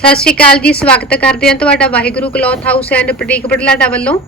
ਸਤਿ ਸ਼੍ਰੀ ਅਕਾਲ ਜੀ, ਸਵਾਗਤ ਕਰਦੇ ਹਾਂ ਤੁਹਾਡਾ Waheguru cloth house and boutique Budhlada ਵੱਲੋਂ।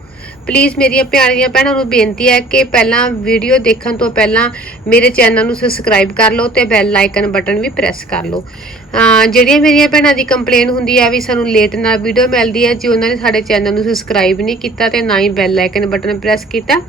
ਪਲੀਜ਼ ਮੇਰੀਆਂ ਪਿਆਰੀਆਂ ਭੈਣਾਂ ਨੂੰ ਬੇਨਤੀ ਹੈ ਕਿ ਪਹਿਲਾਂ ਵੀਡੀਓ ਦੇਖਣ ਤੋਂ ਪਹਿਲਾਂ ਮੇਰੇ ਚੈਨਲ ਨੂੰ ਸਬਸਕ੍ਰਾਈਬ ਕਰ ਲਓ ਤੇ ਬੈਲ ਆਈਕਨ ਬਟਨ ਵੀ ਪ੍ਰੈਸ ਕਰ ਲਓ। ਜਿਹੜੀਆਂ ਮੇਰੀਆਂ ਭੈਣਾਂ ਦੀ ਕੰਪਲੇਨ ਹੁੰਦੀ ਹੈ ਵੀ ਸਾਨੂੰ ਲੇਟ ਨਾਲ ਵੀਡੀਓ ਮਿਲਦੀ ਹੈ ਜੀ ਉਹਨਾਂ ਨੇ ਸਾਡੇ ਚੈਨਲ ਨੂੰ ਸਬਸਕ੍ਰਾਈਬ ਨਹੀਂ ਕੀਤਾ ਤੇ ਨਾ ਹੀ ਬੈਲ ਆਈਕਨ ਬਟਨ ਪ੍ਰੈਸ ਕੀਤਾ।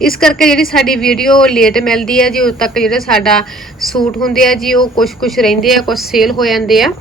ਇਸ ਕਰਕੇ ਜਿਹੜੀ ਸਾਡੀ ਵੀਡੀਓ ਲੇਟ ਮਿਲਦੀ ਹੈ ਜੀ ਉਦੋਂ ਤੱਕ ਜਿਹੜਾ ਸਾਡਾ ਸੂਟ ਹੁੰਦੇ ਆ, ਜੀ ਉਹ ਕੁਝ ਕੁਝ ਰਹਿੰਦੇ ਆ ਕੁਝ ਸੇਲ ਹੋ ਜਾਂਦੇ ਆ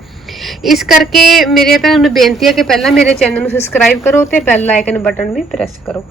ਇਸ ਕਰਕੇ ਮੇਰੇ ਭੈਣਾਂ ਨੂੰ ਬੇਨਤੀ ਹੈ ਕਿ ਪਹਿਲਾਂ ਮੇਰੇ ਚੈਨਲ ਨੂੰ ਸਬਸਕ੍ਰਾਈਬ ਕਰੋ ਤੇ ਬੈਲ ਆਈਕਨ ਬਟਨ ਵੀ ਪ੍ਰੈਸ ਕਰੋ।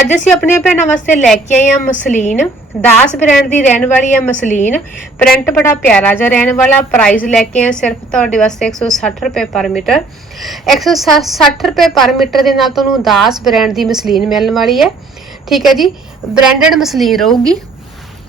ਅੱਜ ਅਸੀਂ ਆਪਣੀਆਂ ਭੈਣਾਂ ਵਾਸਤੇ ਲੈ ਕੇ ਆਏ ਹਾਂ ਮਸਲੀਨ, ਦਾਸ ਬ੍ਰਾਂਡ ਦੀ ਰਹਿਣ ਵਾਲੀ ਹੈ ਮਸਲੀਨ। ਪ੍ਰਿੰਟ ਬੜਾ ਪਿਆਰਾ ਜਿਹਾ ਰਹਿਣ ਵਾਲਾ ਪ੍ਰਾਈਸ ਲੈ ਕੇ ਆਏ ਸਿਰਫ ਤੁਹਾਡੇ ਵਾਸਤੇ 160 ਰੁਪਏ ਪਰ ਮੀਟਰ 160 ਰੁਪਏ ਪਰ ਮੀਟਰ ਦੇ ਨਾਲ ਤੁਹਾਨੂੰ ਦਾਸ ਬ੍ਰਾਂਡ ਦੀ ਮਸਲੀਨ ਮਿਲਣ ਵਾਲੀ ਹੈ। ਠੀਕ ਹੈ ਜੀ ਬ੍ਰਾਂਡਡ ਮਸਲੀਨ ਰਹੂਗੀ।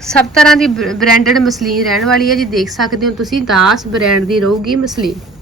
ਸਭ ਤਰ੍ਹਾਂ ਦੀ ਬ੍ਰਾਂਡਡ ਮਸਲੀਨ ਰਹਿਣ ਵਾਲੀ ਹੈ ਜੀ। ਦੇਖ ਸਕਦੇ ਹੋ ਤੁਸੀਂ, ਦਾਸ ਬ੍ਰਾਂਡ ਦੀ ਰਹੂਗੀ ਮਸਲੀਨ।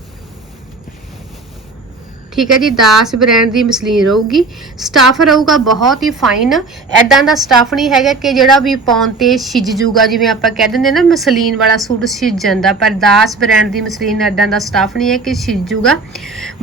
ਠੀਕ ਹੈ ਜੀ, ਦਾਸ ਬ੍ਰਾਂਡ ਦੀ ਮਸਲੀਨ ਰਹੂਗੀ। ਸਟਾਫ ਰਹੂਗਾ ਬਹੁਤ ਹੀ ਫਾਈਨ ਐਦਾਂ ਦਾ ਸਟਾਫ ਨਹੀਂ ਹੈਗਾ ਕਿ ਜਿਹੜਾ ਵੀ ਪਾਉਣ ਤੇ ਛਿਜ ਜੂਗਾ, ਜਿਵੇਂ ਆਪਾਂ ਕਹਿ ਦਿੰਦੇ ਨਾ, ਮਸਲੀਨ ਵਾਲਾ ਸੂਟ ਛਿਜ ਜਾਂਦਾ। ਪਰ ਦਾਸ ਬ੍ਰਾਂਡ ਦੀ ਮਸਲੀਨ ਐਦਾਂ ਦਾ ਸਟਾਫ ਨਹੀਂ ਹੈ ਕਿ ਛਿਜ ਜੂਗਾ।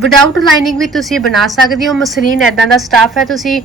ਵਿਦਆਊਟ ਲਾਈਨਿੰਗ ਵੀ ਤੁਸੀਂ ਬਣਾ ਸਕਦੇ ਹੋ। ਮਸਲੀਨ ਐਦਾਂ ਦਾ ਸਟਾਫ ਹੈ, ਤੁਸੀਂ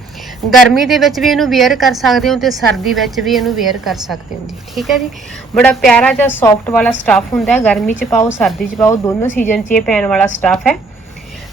ਗਰਮੀ ਦੇ ਵਿੱਚ ਵੀ ਇਹਨੂੰ ਵੇਅਰ ਕਰ ਸਕਦੇ ਹੋ ਤੇ ਸਰਦੀ ਵਿੱਚ ਵੀ ਇਹਨੂੰ ਵੇਅਰ ਕਰ ਸਕਦੇ ਹੋ ਜੀ। ਠੀਕ ਹੈ ਜੀ? ਬੜਾ ਪਿਆਰਾ ਜਿਹਾ ਸੌਫਟ ਵਾਲਾ ਸਟਾਫ ਹੁੰਦਾ। ਗਰਮੀ 'ਚ ਪਾਓ, ਸਰਦੀ 'ਚ ਪਾਓ, ਦੋਨੋਂ ਸੀਜ਼ਨ 'ਚ ਇਹ ਪੈਣ ਵਾਲਾ ਸਟਾਫ ਹੈ।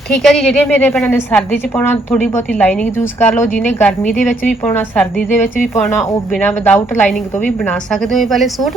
ਠੀਕ ਹੈ ਜੀ, ਜਿਹੜੀਆਂ ਮੇਰੇ ਭੈਣਾਂ ਨੇ ਸਰਦੀ 'ਚ ਪਾਉਣਾ ਥੋੜੀ ਬਹੁਤੀ ਲਾਈਨਿੰਗ ਯੂਜ਼ ਕਰ ਲਓ, ਜਿਹਨੇ ਗਰਮੀ ਦੇ ਵਿੱਚ ਵੀ ਪਾਉਣਾ, ਸਰਦੀ ਦੇ ਵਿੱਚ ਵੀ ਪਾਉਣਾ, ਉਹ ਬਿਨਾ ਵਿਦਆਊਟ ਲਾਈਨਿੰਗ ਤੋਂ ਵੀ ਬਣਾ ਸਕਦੇ ਹੋ ਇਹ ਵਾਲੇ ਸੂਟ।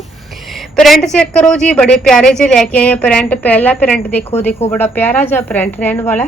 ਪ੍ਰਿੰਟ ਚੈੱਕ ਕਰੋ ਜੀ, ਬੜੇ ਪਿਆਰੇ ਜਿਹੇ ਲੈ ਕੇ ਆਏ ਆ ਪ੍ਰਿੰਟ ਪਹਿਲਾ ਪ੍ਰਿੰਟ ਦੇਖੋ ਦੇਖੋ ਬੜਾ ਪਿਆਰਾ ਜਿਹਾ ਪ੍ਰਿੰਟ ਰਹਿਣ ਵਾਲਾ।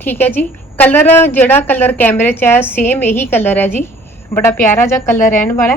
ਠੀਕ ਹੈ ਜੀ ਕਲਰ ਜਿਹੜਾ ਕਲਰ ਕੈਮਰੇ 'ਚ ਹੈ ਸੇਮ ਇਹੀ ਕਲਰ ਹੈ ਜੀ। ਬੜਾ ਪਿਆਰਾ ਜਿਹਾ ਕਲਰ ਰਹਿਣ ਵਾਲਾ।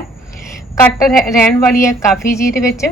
ਕੱਟ ਰਹਿ- ਰਹਿਣ ਵਾਲੀ ਹੈ ਕਾਫੀ ਜੀ ਦੇ ਵਿੱਚ।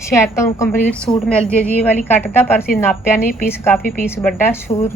ਸ਼ਾਇਦ ਤੁਹਾਨੂੰ ਕੰਪਲੀਟ ਸੂਟ ਮਿਲ ਜੇ, ਜੀ ਇਹ ਵਾਲੀ ਕੱਟ ਦਾ ਪਰ ਅਸੀਂ ਨਾਪਿਆ ਨਹੀਂ ਪੀਸ ਕਾਫੀ ਪੀਸ ਵੱਡਾ, ਸੂਟ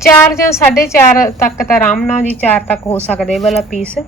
4 ਜਾਂ 4.5 ਤੱਕ ਤਾਂ ਆਰਾਮ ਨਾਲ ਜੀ 4 ਤੱਕ ਹੋ ਸਕਦਾ ਵਾਲਾ ਪੀਸ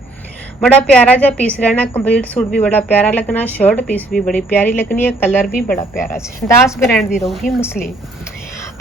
ਬੜਾ ਪਿਆਰਾ ਜਿਹਾ ਪੀਸ ਰਹਿਣਾ ਕੰਪਲੀਟ ਸੂਟ ਵੀ ਬੜਾ ਪਿਆਰਾ ਲੱਗਣਾ ਸ਼ਰਟ ਪੀਸ ਵੀ ਬੜੀ ਪਿਆਰੀ ਲੱਗਣੀ ਹੈ ਕਲਰ ਵੀ ਬੜਾ ਪਿਆਰਾ ਹੈ 10 ਬ੍ਰਾਂਡ ਦੀ ਰਹੂਗੀ ਮਸਲੀਨ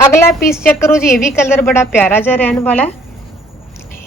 ਅਗਲਾ ਪੀਸ ਚੈੱਕ ਕਰੋ ਜੀ, ਇਹ ਵੀ ਕਲਰ ਬੜਾ ਪਿਆਰਾ ਜਿਹਾ ਰਹਿਣ ਵਾਲਾ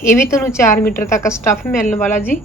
ਇਹ ਵੀ ਤੁਹਾਨੂੰ 4 ਮੀਟਰ ਤੱਕ ਸਟਫ ਮਿਲਣ ਵਾਲਾ ਜੀ।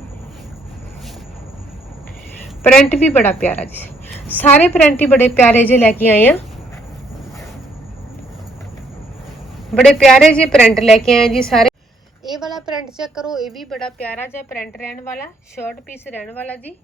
ਪ੍ਰਿੰਟ ਵੀ ਬੜਾ ਪਿਆਰਾ ਜੀ। ਸਾਰੇ ਪ੍ਰਿੰਟ ਬੜੇ ਪਿਆਰੇ ਜਿਹੇ ਲੈ ਕੇ ਆਏ ਆ। ਬੜੇ ਪਿਆਰੇ ਜਿਹੇ ਪ੍ਰਿੰਟ ਲੈ ਕੇ ਆਏ ਜੀ ਸਾਰੇ। ਇਹ ਵਾਲਾ ਪ੍ਰਿੰਟ ਚੈੱਕ ਕਰੋ, ਇਹ ਵੀ ਬੜਾ ਪਿਆਰਾ ਜਿਹਾ ਪ੍ਰਿੰਟ ਰਹਿਣ ਵਾਲਾ ਸ਼ਰਟ ਪੀਸ ਰਹਿਣ ਵਾਲਾ ਜੀ।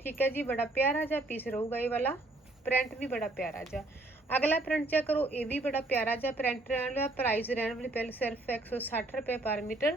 ਠੀਕ ਹੈ ਜੀ, ਬੜਾ ਪਿਆਰਾ ਜਿਹਾ ਪੀਸ ਰਹੂਗਾ ਇਹ ਵਾਲਾ। ਪ੍ਰਿੰਟ ਵੀ ਬੜਾ ਪਿਆਰਾ ਜਿਹਾ। ਅਗਲਾ ਪ੍ਰਿੰਟ ਚੈੱਕ ਕਰੋ, ਇਹ ਵੀ ਬੜਾ ਪਿਆਰਾ ਜਿਹਾ ਪ੍ਰਿੰਟ ਰਹਿਣ ਵਾਲਾ ਪ੍ਰਾਈਸ ਰਹਿਣ ਵਾਲੀ ਪਹਿਲ ਸਿਰਫ 160 ਰੁਪਏ ਪਰ ਮੀਟਰ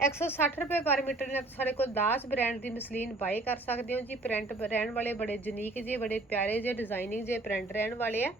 160 ਰੁਪਏ ਪਰ ਮੀਟਰ ਨਾਲ ਸਾਡੇ ਕੋਲ ਦਾਸ ਬ੍ਰਾਂਡ ਦੀ ਮਸਲੀਨ ਬਾਈ ਕਰ ਸਕਦੇ ਹੋ ਜੀ। ਪ੍ਰਿੰਟ ਰਹਿਣ ਵਾਲੇ ਬੜੇ ਯੂਨੀਕ ਜੇ ਬੜੇ ਪਿਆਰੇ ਜੇ ਡਿਜ਼ਾਈਨਿੰਗ ਜੇ ਪ੍ਰਿੰਟ ਰਹਿਣ ਵਾਲੇ ਆ।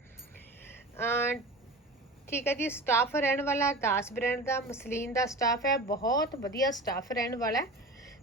ਠੀਕ ਹੈ ਜੀ ਸਟਾਫ ਰਹਿਣ ਵਾਲਾ ਦਾਸ ਬ੍ਰਾਂਡ ਦਾ, ਮਸਲੀਨ ਦਾ ਸਟਾਫ ਹੈ, ਬਹੁਤ ਵਧੀਆ ਸਟਾਫ ਰਹਿਣ ਵਾਲਾ ਹੈ।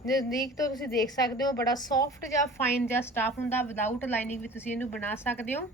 ਨਜ਼ਦੀਕ ਤੋਂ ਤੁਸੀਂ ਦੇਖ ਸਕਦੇ ਹੋ, ਬੜਾ ਸੌਫਟ ਜਾਂ ਫਾਈਨ ਜਾਂ ਸਟਾਫ ਹੁੰਦਾ ਵਿਦਆਊਟ ਲਾਈਨਿੰਗ ਵੀ ਤੁਸੀਂ ਇਹਨੂੰ ਬਣਾ ਸਕਦੇ ਹੋ।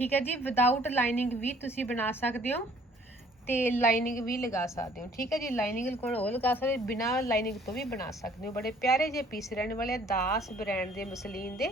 ਠੀਕ ਹੈ ਜੀ ਵਿਦਆਊਟ ਲਾਈਨਿੰਗ ਵੀ ਤੁਸੀਂ ਬਣਾ ਸਕਦੇ ਹੋ ਤੇ ਲਾਈਨਿੰਗ ਵੀ ਲਗਾ ਸਕਦੇ ਹੋ। ਠੀਕ ਹੈ ਜੀ ਲਾਈਨਿੰਗ ਕੋਲ ਉਹ ਲਗਾ ਸਕਦੇ ਹੋ, ਬਿਨਾਂ ਲਾਈਨਿੰਗ ਤੋਂ ਵੀ ਬਣਾ ਸਕਦੇ ਹੋ। ਬੜੇ ਪਿਆਰੇ ਜਿਹੇ ਪੀਸ ਰਹਿਣ ਵਾਲੇ ਦਾਸ 10 ਬ੍ਰਾਂਡ ਦੇ ਮਸਲੀਨ ਦੇ।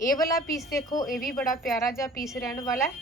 ਇਹ ਵਾਲਾ ਪੀਸ ਦੇਖੋ ਇਹ ਵੀ ਬੜਾ ਪਿਆਰਾ ਜਿਹਾ ਪੀਸ ਰਹਿਣ ਵਾਲਾ ਹੈ।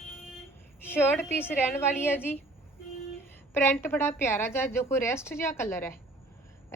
ਸ਼ਰਟ ਪੀਸ ਰਹਿਣ ਵਾਲੀ ਹੈ ਜੀ। ਪ੍ਰਿੰਟ ਬੜਾ ਪਿਆਰਾ ਜਿਹਾ ਜੋ ਕੋਈ ਰੈਸਟ ਜਿਹਾ ਕਲਰ ਹੈ।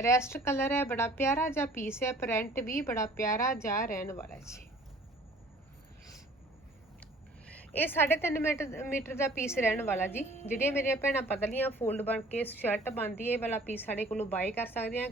ਰੈਸਟ ਕਲਰ ਹੈ ਬੜਾ ਪਿਆਰਾ ਜਿਹਾ ਪੀਸ ਹੈ ਪ੍ਰਿੰਟ ਵੀ ਬੜਾ ਪਿਆਰਾ ਜਿਹਾ ਰਹਿਣ ਵਾਲਾ ਜੀ। ਇਹ 3.5 ਮੀਟਰ ਮੀਟਰ ਦਾ ਪੀਸ ਰਹਿਣ ਵਾਲਾ ਜੀ। ਜਿਹੜੀਆਂ ਮੇਰੀਆਂ ਭੈਣਾਂ ਪਤਲੀਆਂ ਫੋਲਡ ਬਣ ਕੇ ਸ਼ਰਟ ਬਣਦੀ ਹੈ ਇਹ ਵਾਲਾ ਪੀਸ ਸਾਡੇ ਕੋਲੋਂ ਬਾਈ ਕਰ ਸਕਦੇ ਆ।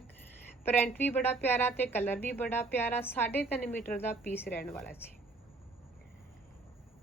ਪ੍ਰਿੰਟ ਵੀ ਬੜਾ ਪਿਆਰਾ ਤੇ ਕਲਰ ਵੀ ਬੜਾ ਪਿਆਰਾ 3.5 ਮੀਟਰ ਦਾ ਪੀਸ ਰਹਿਣ ਵਾਲਾ ਜੀ।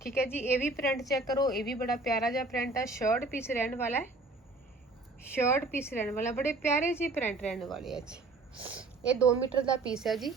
ਠੀਕ ਹੈ ਜੀ, ਇਹ ਵੀ ਪ੍ਰਿੰਟ ਚੈੱਕ ਕਰੋ, ਇਹ ਵੀ ਬੜਾ ਪਿਆਰਾ ਜਿਹਾ ਪ੍ਰਿੰਟ ਆ। ਸ਼ਰਟ ਪੀਸ ਰਹਿਣ ਵਾਲਾ ਹੈ। ਸ਼ਰਟ ਪੀਸ ਰਹਿਣ ਵਾਲਾ, ਬੜੇ ਪਿਆਰੇ ਜਿਹੇ ਪ੍ਰਿੰਟ ਰਹਿਣ ਵਾਲੇ ਆ ਜੀ। ਇਹ 2 ਮੀਟਰ ਦਾ ਪੀਸ ਹੈ ਜੀ।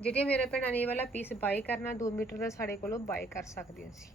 ਜਿਹੜੇ ਮੇਰੇ ਭੈਣਾਂ ਨੇ ਇਹ ਵਾਲਾ ਪੀਸ ਬਾਈ ਕਰਨਾ 2 ਮੀਟਰ ਦਾ ਸਾਡੇ ਕੋਲੋਂ ਬਾਈ ਕਰ ਸਕਦੇ ਹੋ ਜੀ।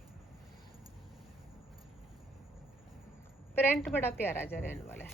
ਪ੍ਰਿੰਟ ਬੜਾ ਪਿਆਰਾ ਜਿਹਾ ਰਹਿਣ ਵਾਲਾ ਹੈ।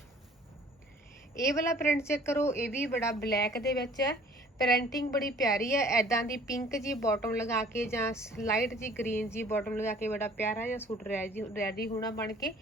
ਇਹ ਵਾਲਾ ਪ੍ਰਿੰਟ ਚੈੱਕ ਕਰੋ, ਇਹ ਵੀ ਬੜਾ ਬਲੈਕ ਦੇ ਵਿੱਚ ਹੈ। ਪ੍ਰਿੰਟਿੰਗ ਬੜੀ ਪਿਆਰੀ ਹੈ ਐਦਾਂ ਦੀ ਪਿੰਕ ਜੀ ਬਾਟਮ ਲਗਾ ਕੇ ਜਾਂ ਲਾਈਟ ਜੀ ਗ੍ਰੀਨ ਜੀ ਬਾਟਮ ਲਗਾ ਕੇ ਬੜਾ ਪਿਆਰਾ ਜਿਹਾ ਸੂਟ ਰੈਡੀ ਹੋਣਾ ਬਣ ਕੇ।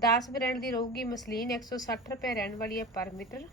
10 ਬ੍ਰਾਂਡ ਦੀ ਰਹੂਗੀ ਮਸਲੀਨ 160 ਰੁਪਏ ਰਹਿਣ ਵਾਲੀ ਹੈ ਪਰ ਮੀਟਰ।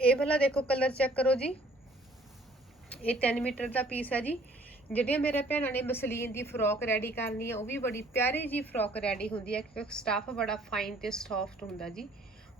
ਇਹ ਵਾਲਾ ਦੇਖੋ ਕਲਰ ਚੈੱਕ ਕਰੋ ਜੀ। ਇਹ 3 ਮੀਟਰ ਦਾ ਪੀਸ ਹੈ ਜੀ। ਜਿਹੜੀਆਂ ਮੇਰੇ ਭੈਣਾਂ ਨੇ ਮਸਲੀਨ ਦੀ ਫਰੋਕ ਰੈਡੀ ਕਰਨੀ ਆ, ਉਹ ਵੀ ਬੜੀ ਪਿਆਰੀ ਜੀ ਫਰੋਕ ਰੈਡੀ ਹੁੰਦੀ ਹੈ ਕਿਉਂਕਿ ਸਟਾਫ ਬੜਾ ਫਾਈਨ ਤੇ ਸੌਫਟ ਹੁੰਦਾ ਜੀ।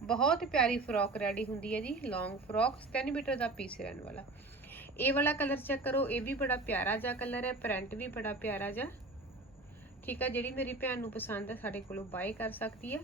ਬਹੁਤ ਪਿਆਰੀ ਫਰੋਕ ਰੈਡੀ ਹੁੰਦੀ ਹੈ ਜੀ ਲੌਂਗ ਫਰੋਕ 3 ਮੀਟਰ ਦਾ ਪੀਸ ਰਹਿਣ ਵਾਲਾ। ਇਹ ਵਾਲਾ ਕਲਰ ਚੈੱਕ ਕਰੋ, ਇਹ ਵੀ ਬੜਾ ਪਿਆਰਾ ਜਿਹਾ ਕਲਰ ਹੈ ਪ੍ਰਿੰਟ ਵੀ ਬੜਾ ਪਿਆਰਾ ਜਿਹਾ। ਠੀਕ ਆ, ਜਿਹੜੀ ਮੇਰੀ ਭੈਣ ਨੂੰ ਪਸੰਦ ਹੈ ਸਾਡੇ ਕੋਲੋਂ ਬਾਏ ਕਰ ਸਕਦੀ ਹੈ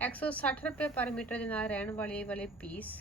160 ਰੁਪਏ ਪਰ ਮੀਟਰ ਦੇ ਨਾਲ ਰਹਿਣ ਵਾਲੇ ਵਾਲੇ ਪੀਸ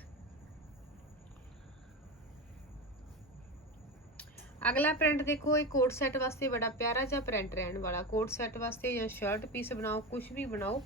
ਅਗਲਾ ਪ੍ਰਿੰਟ ਦੇਖੋ, ਇਹ ਕੋਟ ਸੈੱਟ ਵਾਸਤੇ ਬੜਾ ਪਿਆਰਾ ਜਿਹਾ ਪ੍ਰਿੰਟ ਰਹਿਣ ਵਾਲਾ। ਕੋਟ ਸੈੱਟ ਵਾਸਤੇ ਜਾਂ ਸ਼ਰਟ ਪੀਸ ਬਣਾਓ ਕੁਝ ਵੀ ਬਣਾਓ,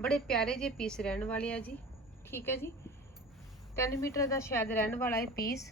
ਬੜੇ ਪਿਆਰੇ ਜਿਹੇ ਪੀਸ ਰਹਿਣ ਵਾਲੇ ਆ ਜੀ। ਠੀਕ ਹੈ ਜੀ? 3 ਮੀਟਰ ਦਾ ਸ਼ਾਇਦ ਰਹਿਣ ਵਾਲਾ ਇਹ ਪੀਸ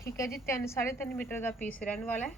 ਠੀਕ ਹੈ ਜੀ? 3 3.5 ਮੀਟਰ ਦਾ ਪੀਸ ਰਹਿਣ ਵਾਲਾ ਹੈ।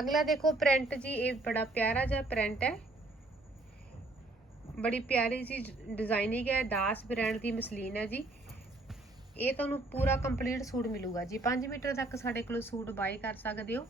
ਅਗਲਾ ਦੇਖੋ ਪ੍ਰਿੰਟ ਜੀ, ਇਹ ਬੜਾ ਪਿਆਰਾ ਜਿਹਾ ਪ੍ਰਿੰਟ ਹੈ। ਬੜੀ ਪਿਆਰੀ ਜੀ ਡਿਜ਼ਾਈਨਿੰਗ ਹੈ, ਦਾਸ ਬ੍ਰਾਂਡ ਦੀ ਮਸਲੀਨ ਹੈ ਜੀ। ਇਹ ਤੁਹਾਨੂੰ ਪੂਰਾ ਕੰਪਲੀਟ ਸੂਟ ਮਿਲੂਗਾ ਜੀ। 5 ਮੀਟਰ ਤੱਕ ਸਾਡੇ ਕੋਲ ਸੂਟ ਬਾਈ ਕਰ ਸਕਦੇ ਹੋ।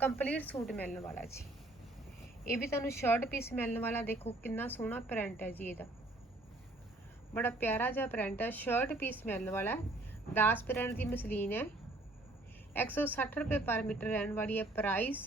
ਕੰਪਲੀਟ ਸੂਟ ਮਿਲਣ ਵਾਲਾ ਜੀ। ਇਹ ਵੀ ਤੁਹਾਨੂੰ ਸ਼ਰਟ ਪੀਸ ਮਿਲਣ ਵਾਲਾ। ਦੇਖੋ ਕਿੰਨਾ ਸੋਹਣਾ ਪ੍ਰਿੰਟ ਹੈ ਜੀ ਇਹਦਾ। ਬੜਾ ਪਿਆਰਾ ਜਿਹਾ ਪ੍ਰਿੰਟ ਹੈ। ਸ਼ਰਟ ਪੀਸ ਮਿਲਣ ਵਾਲਾ ਹੈ। ਦਾਸ ਬ੍ਰਾਂਡ ਦੀ ਮਸਲੀਨ ਹੈ। 160 ਰੁਪਏ ਪਰ ਮੀਟਰ ਰਹਿਣ ਵਾਲੀ ਹੈ ਪ੍ਰਾਈਸ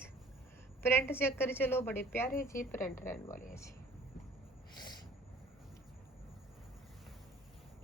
ਪ੍ਰਿੰਟ ਚੈੱਕ ਕਰੀ ਚਲੋ। ਬੜੇ ਪਿਆਰੇ ਜੀ ਪ੍ਰਿੰਟ ਰਹਿਣ ਵਾਲੇ ਹੈ ਜੀ।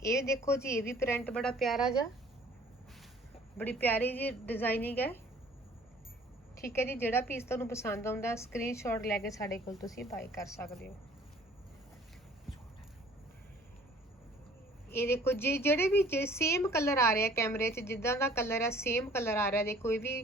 ਇਹ ਦੇਖੋ ਜੀ, ਇਹ ਵੀ ਪ੍ਰਿੰਟ ਬੜਾ ਪਿਆਰਾ ਜਿਹਾ। ਬੜੀ ਪਿਆਰੀ ਜੀ ਡਿਜ਼ਾਈਨਿੰਗ ਹੈ। ਠੀਕ ਹੈ ਜੀ, ਜਿਹੜਾ ਪੀਸ ਤੁਹਾਨੂੰ ਪਸੰਦ ਆਉਂਦਾ ਸਕਰੀਨਸ਼ਾਟ ਲੈ ਕੇ ਸਾਡੇ ਕੋਲ ਤੁਸੀਂ ਬਾਈ ਕਰ ਸਕਦੇ ਹੋ। ਇਹ ਦੇਖੋ ਜੀ, ਜਿਹੜੇ ਵੀ ਜੇ ਸੇਮ ਕਲਰ ਆ ਰਿਹਾ ਕੈਮਰੇ 'ਚ, ਜਿੱਦਾਂ ਦਾ ਕਲਰ ਹੈ ਸੇਮ ਕਲਰ ਆ ਰਿਹਾ ਦੇਖੋ, ਇਹ ਵੀ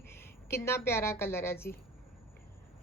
ਕਿੰਨਾ ਪਿਆਰਾ ਕਲਰ ਹੈ ਜੀ।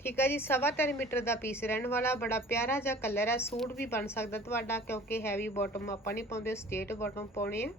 ਠੀਕ ਹੈ ਜੀ, ਸਵਾ ਤਿੰਨ ਮੀਟਰ ਦਾ ਪੀਸ ਰਹਿਣ ਵਾਲਾ, ਬੜਾ ਪਿਆਰਾ ਜਿਹਾ ਕਲਰ ਹੈ, ਸੂਟ ਵੀ ਬਣ ਸਕਦਾ ਤੁਹਾਡਾ ਕਿਉਂਕਿ ਹੈਵੀ ਬਾਟਮ ਆਪਾਂ ਨਹੀਂ ਪਾਉਂਦੇ ਸਟੇਟ ਬਾਟਮ ਪਾਉਣੇ ਆ।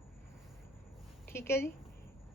ਠੀਕ ਹੈ ਜੀ,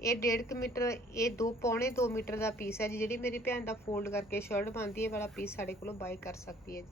ਇਹ 1.5 ਮੀਟਰ, ਇਹ 2 ਪੌਣੇ 2 ਮੀਟਰ ਦਾ ਪੀਸ ਹੈ ਜੀ, ਜਿਹੜੀ ਮੇਰੀ ਭੈਣ ਦਾ ਫੋਲਡ ਕਰਕੇ ਸ਼ਰਟ ਬਣਦੀ ਹੈ ਵਾਲਾ ਪੀਸ ਸਾਡੇ ਕੋਲੋਂ ਬਾਈ ਕਰ ਸਕਦੀ ਹੈ ਜੀ।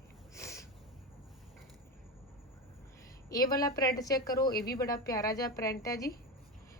ਇਹ ਵਾਲਾ ਪ੍ਰਿੰਟ ਚੈੱਕ ਕਰੋ, ਇਹ ਵੀ ਬੜਾ ਪਿਆਰਾ ਜਿਹਾ ਪ੍ਰਿੰਟ ਹੈ ਜੀ।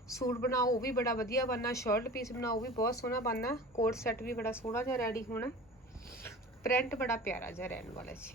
ਸੂਟ ਬਣਾਓ, ਉਹ ਵੀ ਬੜਾ ਵਧੀਆ ਬਣਨਾ ਸ਼ਰਟ ਪੀਸ ਬਣਾਓ, ਉਹ ਵੀ ਬਹੁਤ ਸੋਹਣਾ ਬਣਨਾ ਕੋਟ ਸੈੱਟ ਵੀ ਬੜਾ ਸੋਹਣਾ ਜਿਹਾ ਰੈਡੀ ਹੋਣਾ। ਪ੍ਰਿੰਟ ਬੜਾ ਪਿਆਰਾ ਜਿਹਾ ਰਹਿਣ ਵਾਲਾ ਜੀ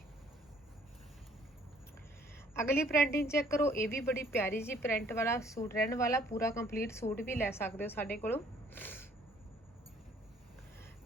ਅਗਲੀ ਪ੍ਰਿੰਟਿੰਗ ਚੈੱਕ ਕਰੋ, ਇਹ ਵੀ ਬੜੀ ਪਿਆਰੀ ਜੀ ਪ੍ਰਿੰਟ ਵਾਲਾ ਸੂਟ, ਰਹਿਣ ਵਾਲਾ ਪੂਰਾ ਕੰਪਲੀਟ ਸੂਟ ਵੀ ਲੈ ਸਕਦੇ ਹੋ ਸਾਡੇ ਕੋਲੋਂ।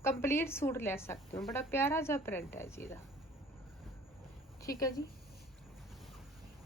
ਕੰਪਲੀਟ ਸੂਟ ਲੈ ਸਕਦੇ ਹੋ, ਬੜਾ ਪਿਆਰਾ ਜਿਹਾ ਪ੍ਰਿੰਟ ਹੈ ਜੀ ਦਾ ਠੀਕ ਹੈ ਜੀ।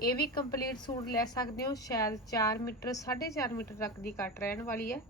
ਇਹ ਵੀ ਕੰਪਲੀਟ ਸੂਟ ਲੈ ਸਕਦੇ ਹੋ, ਸ਼ਾਇਦ 4 ਮੀਟਰ 4.5 ਮੀਟਰ ਤੱਕ ਦੀ ਕੱਟ ਰਹਿਣ ਵਾਲੀ ਹੈ।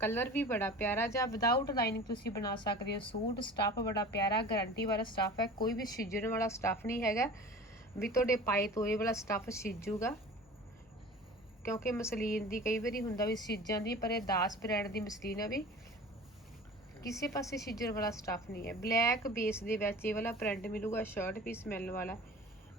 ਕਲਰ ਵੀ ਬੜਾ ਪਿਆਰਾ ਜਾਂ ਵਿਦਆਊਟ ਲਾਈਨਿੰਗ ਤੁਸੀਂ ਬਣਾ ਸਕਦੇ ਹੋ ਸੂਟ ਸਟਾਫ ਬੜਾ ਪਿਆਰਾ ਗਾਰੰਟੀ ਵਾਲਾ ਸਟਾਫ ਹੈ, ਕੋਈ ਵੀ ਸਿੱਜਣ ਵਾਲਾ ਸਟਾਫ ਨਹੀਂ ਹੈਗਾ। ਵੀ ਤੁਹਾਡੇ ਪਾਏ ਤੋਏ ਵਾਲਾ ਸਟਾਫ ਸਿੱਜੂਗਾ ਕਿਉਂਕਿ ਮਸਲੀਨ ਦੀ ਕਈ ਵਾਰੀ ਹੁੰਦਾ ਵੀ ਸਿੱਜਾਂ ਦੀ, ਪਰ ਇਹ 10 ਬ੍ਰਾਂਡ ਦੀ ਮਸਲੀਨ ਹੈ ਵੀ। ਕਿਸੇ ਪਾਸੇ ਸਿੱਜਣ ਵਾਲਾ ਸਟਾਫ ਨਹੀਂ ਹੈ। ਬਲੈਕ ਬੇਸ ਦੇ ਵਿੱਚ ਇਹ ਵਾਲਾ ਪ੍ਰਿੰਟ ਮਿਲੂਗਾ ਸ਼ਰਟ ਪੀਸ ਮਿਲਣ ਵਾਲਾ।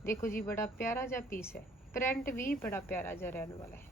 ਦੇਖੋ ਜੀ, ਬੜਾ ਪਿਆਰਾ ਜਿਹਾ ਪੀਸ ਹੈ। ਪ੍ਰਿੰਟ ਵੀ ਬੜਾ ਪਿਆਰਾ ਜਿਹਾ ਰਹਿਣ ਵਾਲਾ ਹੈ।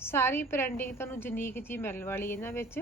ਸਾਰੀ ਪ੍ਰਿੰਟਿੰਗ ਤੁਹਾਨੂੰ ਯੂਨੀਕ ਜੀ ਮਿਲਣ ਵਾਲੀ ਇਹਨਾਂ ਵਿੱਚ।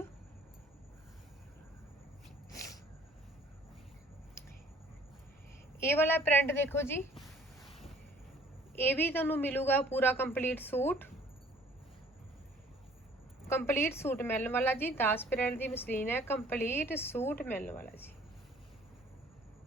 ਇਹ ਵਾਲਾ ਪ੍ਰਿੰਟ ਦੇਖੋ ਜੀ। ਇਹ ਵੀ ਤੁਹਾਨੂੰ ਮਿਲੂਗਾ ਪੂਰਾ ਕੰਪਲੀਟ ਸੂਟ। ਕੰਪਲੀਟ ਸੂਟ ਮਿਲਣ ਵਾਲਾ ਜੀ 10 ਪ੍ਰਿੰਟ ਦੀ ਮਸ਼ਲੀਨ ਹੈ ਕੰਪਲੀਟ ਸੂਟ ਮਿਲਣ ਵਾਲਾ ਜੀ।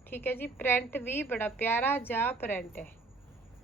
ਠੀਕ ਹੈ ਜੀ ਪ੍ਰਿੰਟ ਵੀ ਬੜਾ ਪਿਆਰਾ ਜਿਹਾ ਪ੍ਰਿੰਟ ਹੈ।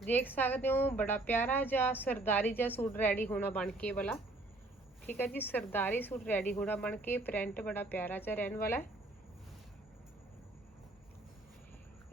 ਦੇਖ ਸਕਦੇ ਹੋ, ਬੜਾ ਪਿਆਰਾ ਜਿਹਾ ਸਰਦਾਰੀ ਜਿਹਾ ਸੂਟ ਰੈਡੀ ਹੋਣਾ ਬਣ ਕੇ ਵਾਲਾ। ਠੀਕ ਹੈ ਜੀ, ਸਰਦਾਰੀ ਸੂਟ ਰੈਡੀ ਹੋਣਾ ਬਣ ਕੇ ਪ੍ਰਿੰਟ ਬੜਾ ਪਿਆਰਾ ਜਿਹਾ ਰਹਿਣ ਵਾਲਾ ਹੈ।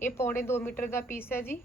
ਇਹ ਪੌਣੇ 2 ਮੀਟਰ ਦਾ ਪੀਸ ਹੈ ਜੀ।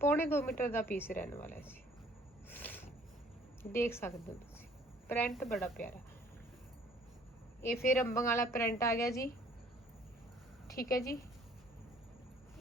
ਪੌਣੇ 2 ਮੀਟਰ ਦਾ ਪੀਸ ਰਹਿਣ ਵਾਲਾ ਹੈ ਜੀ। ਦੇਖ ਸਕਦੇ ਹੋ ਤੁਸੀਂ ਪ੍ਰਿੰਟ ਬੜਾ ਪਿਆਰਾ। ਇਹ ਫਿਰ ਅੰਬਾਂ ਵਾਲਾ ਪ੍ਰਿੰਟ ਆ ਗਿਆ ਜੀ। ਠੀਕ ਹੈ ਜੀ।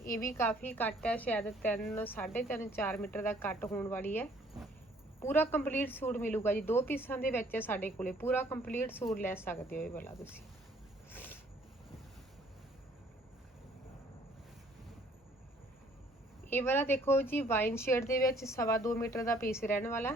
ਇਹ ਵੀ ਕਾਫੀ ਕੱਟ ਹੈ, ਸ਼ਾਇਦ 3 3.5 4 ਮੀਟਰ ਦਾ ਕੱਟ ਹੋਣ ਵਾਲੀ ਹੈ। ਪੂਰਾ ਕੰਪਲੀਟ ਸੂਟ ਮਿਲੂਗਾ ਜੀ, ਦੋ ਪੀਸਾਂ ਦੇ ਵਿੱਚ ਹੈ ਸਾਡੇ ਕੋਲੇ। ਪੂਰਾ ਕੰਪਲੀਟ ਸੂਟ ਲੈ ਸਕਦੇ ਹੋ ਇਹ ਵਾਲਾ ਤੁਸੀਂ। ਇਹ ਵਾਲਾ ਦੇਖੋ ਜੀ ਵਾਈਨ ਸ਼ੇਡ ਦੇ ਵਿੱਚ ਸਵਾ 2 ਮੀਟਰ ਦਾ ਪੀਸ ਰਹਿਣ ਵਾਲਾ।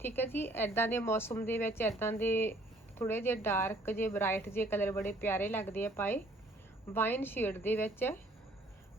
ਠੀਕ ਹੈ ਜੀ ਐਦਾਂ ਦੇ ਮੌਸਮ ਦੇ ਵਿੱਚ ਐਦਾਂ ਦੇ ਥੋੜੇ ਜਿਹੇ ਡਾਰਕ ਜੇ ਬ੍ਰਾਈਟ ਜੇ ਕਲਰ ਬੜੇ ਪਿਆਰੇ ਲੱਗਦੇ ਆ ਪਾਏ। ਵਾਈਨ ਸ਼ੇਡ ਦੇ ਵਿੱਚ ਹੈ।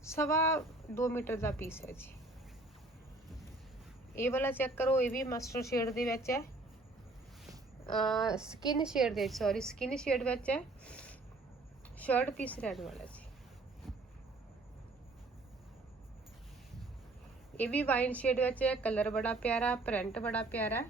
ਸਵਾ 2 ਮੀਟਰ ਦਾ ਪੀਸ ਹੈ ਜੀ ਇਹ ਵਾਲਾ ਚੈੱਕ ਕਰੋ ਇਹ ਵੀ ਮਸਟਰ ਸ਼ੇਡ ਦੇ ਵਿੱਚ ਹੈ ਸਕਿਨ ਸ਼ੇਡ ਦੇ ਸੌਰੀ ਸਕਿਨ ਸ਼ੇਡ ਵਿੱਚ ਹੈ ਸ਼ਰਟ ਪੀਸ ਰਹਿਣ ਵਾਲਾ ਜੀ ਇਹ ਵੀ ਵਾਈਨ ਸ਼ੇਡ ਵਿੱਚ ਹੈ ਕਲਰ ਬੜਾ ਪਿਆਰਾ ਪ੍ਰਿੰਟ ਬੜਾ ਪਿਆਰਾ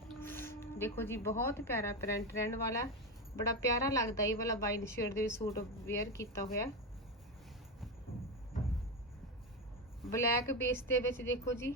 ਦੇਖੋ ਜੀ ਬਹੁਤ ਪਿਆਰਾ ਪ੍ਰਿੰਟ ਰਹਿਣ ਵਾਲਾ ਬੜਾ ਪਿਆਰਾ ਲੱਗਦਾ ਇਹ ਵਾਲਾ ਵਾਈਨ ਸ਼ੇਡ ਦੇ ਸੂਟ ਵੇਅਰ ਕੀਤਾ ਹੋਇਆ ਬਲੈਕ ਬੇਸ ਦੇ ਵਿੱਚ ਦੇਖੋ ਜੀ।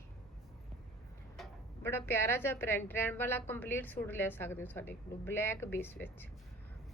ਬੜਾ ਪਿਆਰਾ ਜਿਹਾ ਪ੍ਰਿੰਟ ਰਹਿਣ ਵਾਲਾ ਕੰਪਲੀਟ ਸੂਟ ਲੈ ਸਕਦੇ ਹੋ ਸਾਡੇ ਕੋਲ, ਬਲੈਕ ਬੇਸ ਵਿੱਚ।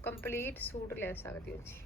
ਕੰਪਲੀਟ ਸੂਟ ਲੈ ਸਕਦੇ ਹੋ ਜੀ।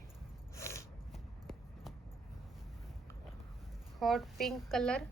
ਹੌਟ ਪਿੰਕ ਕਲਰ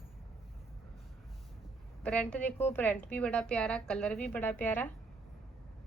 ਪ੍ਰਿੰਟ ਦੇਖੋ ਪ੍ਰਿੰਟ ਵੀ ਬੜਾ ਪਿਆਰਾ ਕਲਰ ਵੀ ਬੜਾ ਪਿਆਰਾ।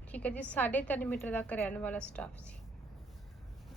ਠੀਕ ਹੈ ਜੀ 3.5 ਮੀਟਰ ਦਾ ਰਹਿਣ ਵਾਲਾ ਸਟਾਫ ਸੀ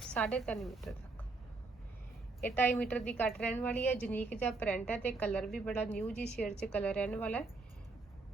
3.5 ਮੀਟਰ ਤੱਕ। ਇਹ 2.5 ਮੀਟਰ ਦੀ ਕੱਟ ਰਹਿਣ ਵਾਲੀ ਹੈ ਜਨੀਕ ਜਿਹਾ ਪ੍ਰਿੰਟ ਹੈ ਤੇ ਕਲਰ ਵੀ ਬੜਾ ਨਿਊ ਜੀ ਸ਼ੇਡ 'ਚ ਕਲਰ ਰਹਿਣ ਵਾਲਾ ਹੈ।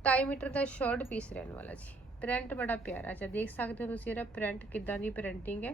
2.5 ਮੀਟਰ ਦਾ ਸ਼ਾਰਟ ਪੀਸ ਰਹਿਣ ਵਾਲਾ ਜੀ। ਪ੍ਰਿੰਟ ਬੜਾ ਪਿਆਰਾ ਜਿਹਾ, ਦੇਖ ਸਕਦੇ ਹੋ ਤੁਸੀਂ ਇਹਦਾ ਪ੍ਰਿੰਟ ਕਿੱਦਾਂ ਦੀ ਪ੍ਰਿੰਟਿੰਗ ਹੈ।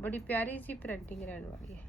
ਬੜੀ ਪਿਆਰੀ ਜੀ ਪ੍ਰਿੰਟਿੰਗ ਰਹਿਣ ਵਾਲੀ ਹੈ।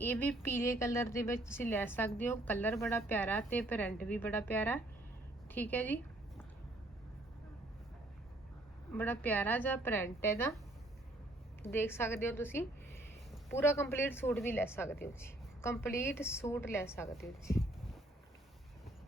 ਇਹ ਵੀ ਪੀਲੇ ਕਲਰ ਦੇ ਵਿੱਚ ਤੁਸੀਂ ਲੈ ਸਕਦੇ ਹੋ। ਕਲਰ ਬੜਾ ਪਿਆਰਾ ਤੇ ਪ੍ਰਿੰਟ ਵੀ ਬੜਾ ਪਿਆਰਾ, ਠੀਕ ਹੈ ਜੀ। ਬੜਾ ਪਿਆਰਾ ਜਿਹਾ ਪ੍ਰਿੰਟ ਹੈ ਇਹਦਾ। ਦੇਖ ਸਕਦੇ ਹੋ ਤੁਸੀਂ। ਪੂਰਾ ਕੰਪਲੀਟ ਸੂਟ ਵੀ ਲੈ ਸਕਦੇ ਹੋ ਜੀ। ਕੰਪਲੀਟ ਸੂਟ ਲੈ ਸਕਦੇ ਹੋ ਜੀ।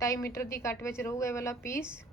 2.5 ਮੀਟਰ ਦੀ ਕੱਟ ਵਿੱਚ ਰਹੂਗਾ ਇਹ ਵਾਲਾ ਪੀਸ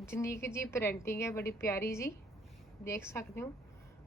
ਜਨੀਕ ਜੀ ਪ੍ਰਿੰਟਿੰਗ ਹੈ, ਬੜੀ ਪਿਆਰੀ ਜੀ। ਦੇਖ ਸਕਦੇ ਹੋ।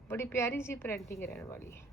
ਬੜੀ ਪਿਆਰੀ ਜੀ ਪ੍ਰਿੰਟਿੰਗ ਰਹਿਣ ਵਾਲੀ ਹੈ।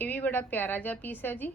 ਇਹ ਵੀ ਬੜਾ ਪਿਆਰਾ ਜਿਹਾ ਪੀਸ ਹੈ ਜੀ।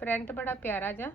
ਪ੍ਰਿੰਟ ਬੜਾ ਪਿਆਰਾ ਜਿਹਾ।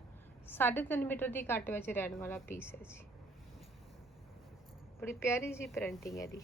3.5 ਮੀਟਰ ਦੀ ਕੱਟ ਵਿੱਚ ਰਹਿਣ ਵਾਲਾ ਪੀਸ ਹੈ ਜੀ। ਬੜੀ ਪਿਆਰੀ ਜੀ ਪ੍ਰਿੰਟਿੰਗ ਹੈ ਦੀ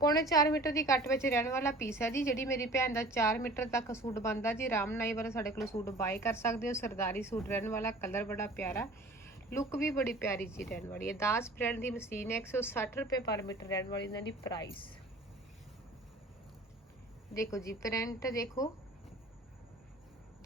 ਪੌਣੇ 4 ਮੀਟਰ ਦੀ ਕੱਟ ਵਿੱਚ ਰਹਿਣ ਵਾਲਾ ਪੀਸ ਹੈ ਜੀ, ਜਿਹੜੀ ਮੇਰੀ ਭੈਣ ਦਾ 4 ਮੀਟਰ ਤੱਕ ਸੂਟ ਬਣਦਾ ਜੀ। ਰਾਮ ਨਾਈ ਵਾਲਾ ਸਾਡੇ ਕੋਲ ਸੂਟ ਬਾਏ ਕਰ ਸਕਦੇ ਹੋ। ਸਰਦਾਰੀ ਸੂਟ ਰਹਿਣ ਵਾਲਾ ਕਲਰ ਬੜਾ ਪਿਆਰਾ। ਲੁੱਕ ਵੀ ਬੜੀ ਪਿਆਰੀ ਜੀ ਰਹਿਣ ਵਾਲੀ ਹੈ। ਦਾਸ ਬ੍ਰਾਂਡ ਦੀ ਮਸ਼ੀਨ ਹੈ 160 ਰੁਪਏ ਪਰ ਮੀਟਰ ਰਹਿਣ ਵਾਲੀ ਇਹਨਾਂ ਦੀ ਪ੍ਰਾਈਸ ਦੇਖੋ ਜੀ ਪ੍ਰਿੰਟ ਦੇਖੋ।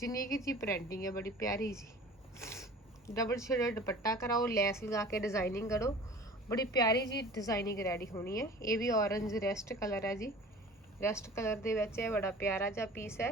ਜਿੰਨੀ ਕੀ ਜੀ ਪ੍ਰਿੰਟਿੰਗ ਹੈ ਬੜੀ ਪਿਆਰੀ ਜੀ। ਡਬਲ ਸ਼ੇਡਡ ਦੁਪੱਟਾ ਕਰਾਓ, ਲੈਸ ਲਗਾ ਕੇ ਡਿਜ਼ਾਈਨਿੰਗ ਕਰੋ। ਬੜੀ ਪਿਆਰੀ ਜੀ ਡਿਜ਼ਾਈਨਿੰਗ ਰੈਡੀ ਹੋਣੀ ਹੈ ਇਹ ਵੀ ਔਰੰਜ ਰੈਸਟ ਕਲਰ ਹੈ ਜੀ। ਰੈਸਟ ਕਲਰ ਦੇ ਵਿੱਚ ਇਹ ਬੜਾ ਪਿਆਰਾ ਜਿਹਾ ਪੀਸ ਹੈ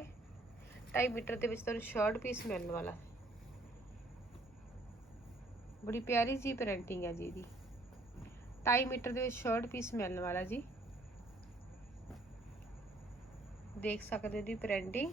2.5 ਮੀਟਰ ਦੇ ਵਿੱਚ ਤੁਹਾਨੂੰ ਸ਼ਰਟ ਪੀਸ ਮਿਲਣ ਵਾਲਾ। ਬੜੀ ਪਿਆਰੀ ਜੀ ਪ੍ਰਿੰਟਿੰਗ ਹੈ ਜੀ ਇਹਦੀ। 2.5 ਮੀਟਰ ਦੇ ਵਿੱਚ ਸ਼ਰਟ ਪੀਸ ਮਿਲਣ ਵਾਲਾ ਜੀ। ਦੇਖ ਸਕਦੇ ਹੋ ਦੀ ਪ੍ਰਿੰਟਿੰਗ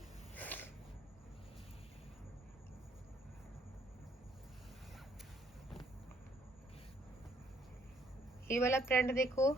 ਇਹ ਵਾਲਾ ਪ੍ਰਿੰਟ ਦੇਖੋ।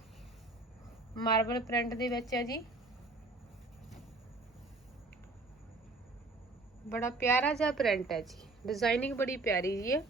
ਮਾਰਬਲ ਪ੍ਰਿੰਟ ਦੇ ਵਿੱਚ ਹੈ ਜੀ। ਬੜਾ ਪਿਆਰਾ ਜਿਹਾ ਪ੍ਰਿੰਟ ਹੈ ਜੀ। ਡਿਜ਼ਾਈਨਿੰਗ ਬੜੀ ਪਿਆਰੀ ਜੀ ਹੈ।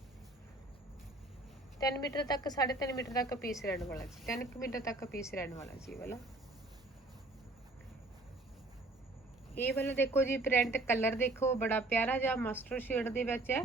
3 ਮੀਟਰ ਤੱਕ 3.5 ਮੀਟਰ ਤੱਕ ਪੀਸ ਰਹਿਣ ਵਾਲਾ ਜੀ। 3 ਮੀਟਰ ਤੱਕ ਪੀਸ ਰਹਿਣ ਵਾਲਾ ਜੀ ਵਾਲਾ। ਇਹ ਵਾਲਾ ਦੇਖੋ ਜੀ ਪ੍ਰਿੰਟ ਕਲਰ ਦੇਖੋ। ਬੜਾ ਪਿਆਰਾ ਜਿਹਾ ਮਸਟਰ ਸ਼ੇਡ ਦੇ ਵਿੱਚ ਹੈ।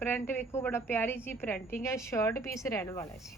ਪ੍ਰਿੰਟ ਵੇਖੋ, ਬੜਾ ਪਿਆਰੀ ਜੀ ਪ੍ਰਿੰਟਿੰਗ ਹੈ ਸ਼ਰਟ ਪੀਸ ਰਹਿਣ ਵਾਲਾ ਜੀ।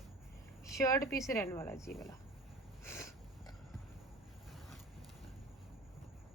ਸ਼ਰਟ ਪੀਸ ਰਹਿਣ ਵਾਲਾ ਜੀ ਵਾਲਾ।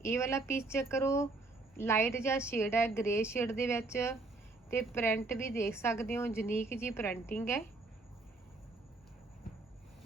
ਇਹ ਵਾਲਾ ਪੀਸ ਚੈੱਕ ਕਰੋ ਲਾਈਟ ਜਿਹਾ ਸ਼ੇਡ ਹੈ ਗ੍ਰੇ ਸ਼ੇਡ ਦੇ ਵਿੱਚ, ਤੇ ਪ੍ਰਿੰਟ ਵੀ ਦੇਖ ਸਕਦੇ ਹੋ ਯੂਨੀਕ ਜੀ ਪ੍ਰਿੰਟਿੰਗ ਹੈ।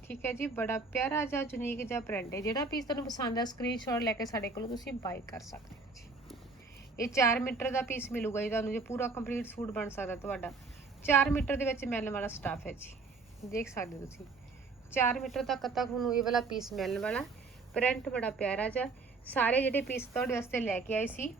ਠੀਕ ਹੈ ਜੀ, ਬੜਾ ਪਿਆਰਾ ਜਿਹਾ ਯੂਨੀਕ ਜਿਹਾ ਪ੍ਰਿੰਟ ਹੈ। ਜਿਹੜਾ ਪੀਸ ਤੁਹਾਨੂੰ ਪਸੰਦ ਆ ਸਕਰੀਨਸ਼ਾਟ ਲੈ ਕੇ ਸਾਡੇ ਕੋਲ ਤੁਸੀਂ ਬਾਈ ਕਰ ਸਕਦੇ ਹੋ। ਇਹ 4 ਮੀਟਰ ਦਾ ਪੀਸ ਮਿਲੂਗਾ ਜੀ, ਤੁਹਾਨੂੰ ਜੇ ਪੂਰਾ ਕੰਪਲੀਟ ਸੂਟ ਬਣ ਸਕਦਾ ਤੁਹਾਡਾ। 4 ਮੀਟਰ ਦੇ ਵਿੱਚ ਮਿਲਣ ਵਾਲਾ ਸਟਾਫ ਹੈ ਜੀ। ਦੇਖ ਸਕਦੇ ਹੋ ਤੁਸੀਂ। 4 ਮੀਟਰ ਤੱਕ ਤੱਕ ਤੁਹਾਨੂੰ ਇਹ ਵਾਲਾ ਪੀਸ ਮਿਲਣ ਵਾਲਾ। ਪ੍ਰਿੰਟ ਬੜਾ ਪਿਆਰਾ ਜਿਹਾ। ਸਾਰੇ ਜਿਹੜੇ ਪੀਸ ਤੁਹਾਡੇ ਵਾਸਤੇ ਲੈ ਕੇ ਆਏ ਸੀ,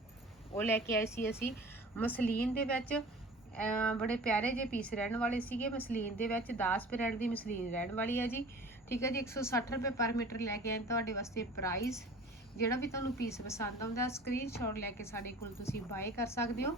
ਉਹ ਲੈ ਕੇ ਆਏ ਸੀ ਅਸੀਂ। ਮਸਲੀਨ ਦੇ ਵਿੱਚ ਬੜੇ ਪਿਆਰੇ ਜਿਹੇ ਪੀਸ ਰਹਿਣ ਵਾਲੇ ਸੀਗੇ। ਮਸਲੀਨ ਦੇ ਵਿੱਚ 10 ਬ੍ਰਾਂਡ ਦੀ ਮਸਲੀਨ ਰਹਿਣ ਵਾਲੀ ਹੈ ਜੀ। ਠੀਕ ਹੈ ਜੀ 160 ਰੁਪਏ ਪਰ ਮੀਟਰ ਲੈ ਕੇ ਆਏ ਤੁਹਾਡੇ ਵਾਸਤੇ ਪ੍ਰਾਈਸ ਜਿਹੜਾ ਵੀ ਤੁਹਾਨੂੰ ਪੀਸ ਪਸੰਦ ਆਉਂਦਾ ਸਕਰੀਨਸ਼ਾਟ ਲੈ ਕੇ ਸਾਡੇ ਕੋਲ ਤੁਸੀਂ ਬਾਏ ਕਰ ਸਕਦੇ ਹੋ।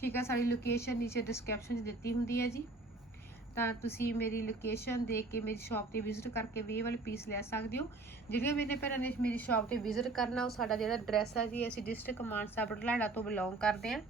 ਠੀਕ ਹੈ ਸਾਡੀ ਲੋਕੇਸ਼ਨ ਨੀਚੇ ਡਿਸਕ੍ਰਿਪਸ਼ਨ 'ਚ ਦਿੱਤੀ ਹੁੰਦੀ ਹੈ ਜੀ। ਤਾਂ ਤੁਸੀਂ ਮੇਰੀ ਲੋਕੇਸ਼ਨ ਦੇਖ ਕੇ ਮੇਰੀ ਸ਼ਾਪ ਤੇ ਵਿਜ਼ਿਟ ਕਰਕੇ ਵੀ ਇਹ ਵਾਲੇ ਪੀਸ ਲੈ ਸਕਦੇ ਹੋ। ਜਿਹੜੀਆਂ ਮੇਰੇ ਭੈਣਾਂ ਨੇ ਮੇਰੀ ਸ਼ਾਪ ਤੇ ਵਿਜ਼ਿਟ ਕਰਨਾ, ਉਹ ਸਾਡਾ ਜਿਹੜਾ ਐਡਰੈਸ ਹੈ ਜੀ, ਅਸੀਂ ਡਿਸਟ੍ਰਿਕਟ ਮਾਨਸਾ ਬਟਲਾਡਾ ਤੋਂ ਬਿਲੋਂਗ ਕਰਦੇ ਹਾਂ।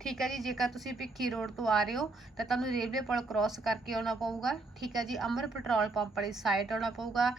ਠੀਕ ਹੈ ਜੀ, ਜੇਕਰ ਤੁਸੀਂ ਭਿੱਖੀ ਰੋਡ ਤੋਂ ਆ ਰਹੇ ਹੋ, ਤਾਂ ਤੁਹਾਨੂੰ ਰੇਲਵੇ ਪੁਲ ਕ੍ਰਾਸ ਕਰਕੇ ਆਉਣਾ ਪਊਗਾ। ਠੀਕ ਹੈ ਜੀ ਅਮਰ ਪੈਟਰੋਲ ਪੰਪ ਵਾਲੀ ਸਾਈਡ ਆਉਣਾ ਪਊਗਾ।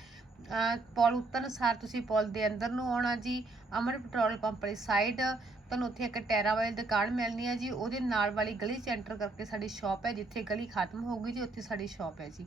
ਪੁਲ ਉਤਰਨ ਸਾਰ ਤੁਸੀਂ ਪੁਲ ਦੇ ਅੰਦਰ ਨੂੰ ਆਉਣਾ ਜੀ। ਅਮਰ ਪੈਟਰੋਲ ਪੰਪ ਵਾਲੀ ਸਾਈਡ ਤੁਹਾਨੂੰ ਉੱਥੇ ਇੱਕ ਟੈਰਾ ਵਾਲੀ ਦੁਕਾਨ ਮਿਲਣੀ ਹੈ ਜੀ। ਉਹਦੇ ਨਾਲ ਵਾਲੀ ਗਲੀ 'ਚ ਐਂਟਰ ਕਰਕੇ ਸਾਡੀ ਸ਼ਾਪ ਹੈ ਜਿੱਥੇ ਗਲੀ ਖਤਮ ਹੋ ਗਈ ਜੀ ਉੱਥੇ ਸਾਡੀ ਸ਼ਾਪ ਹੈ ਜੀ।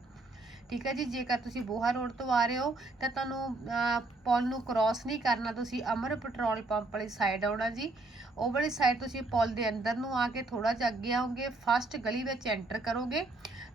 ਠੀਕ ਹੈ ਜੀ ਜੇਕਰ ਤੁਸੀਂ ਬੋਹਾ ਰੋਡ ਤੋਂ ਆ ਰਹੇ ਹੋ ਤਾਂ ਤੁਹਾਨੂੰ ਅਹ, ਪੁਲ ਨੂੰ ਕ੍ਰਾਸ ਨਹੀਂ ਕਰਨਾ ਤੁਸੀਂ ਅਮਰ ਪੈਟਰੋਲ ਪੰਪ ਵਾਲੀ ਸਾਈਡ ਆਉਣਾ ਜੀ। ਉਹ ਵਾਲੀ ਸਾਈਡ ਤੁਸੀਂ ਪੁਲ ਦੇ ਅੰਦਰ ਨੂੰ ਆ ਕੇ ਥੋੜਾ ਜਿਹਾ ਅੱਗੇ ਆਓਗੇ ਫਸਟ ਗਲੀ ਵਿੱਚ ਐਂਟਰ ਕਰੋਗੇ।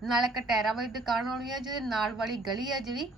ਨਾਲ ਇੱਕ ਟੈਰਾ ਵਾਲੀ ਦੁਕਾਨ ਆਉਣੀ ਹੈ ਜਿਹਦੇ ਨਾਲ ਵਾਲੀ ਗਲੀ ਹੈ ਜਿਹੜੀ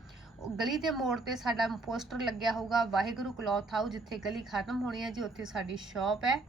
ਗਲੀ ਦੇ ਮੋੜ ਤੇ ਸਾਡਾ ਪੋਸਟਰ ਲੱਗਿਆ ਹੋਊਗਾ, ਵਾਹਿਗੁਰੂ ਕਲੌਥ ਹਾਊਸ, ਜਿੱਥੇ ਗਲੀ ਖਤਮ ਹੋਣੀ ਹੈ ਜੀ, ਉੱਥੇ ਸਾਡੀ ਸ਼ਾਪ ਹੈ।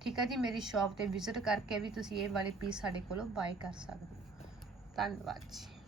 ਠੀਕ ਹੈ ਜੀ, ਮੇਰੀ ਸ਼ਾਪ ਤੇ ਵਿਜ਼ਿਟ ਕਰਕੇ ਵੀ ਤੁਸੀਂ ਇਹ ਵਾਲੇ ਪੀਸ ਸਾਡੇ ਕੋਲੋਂ ਬਾਏ ਕਰ ਸਕਦੇ ਹੋ। ਧੰਨਵਾਦ ਜੀ।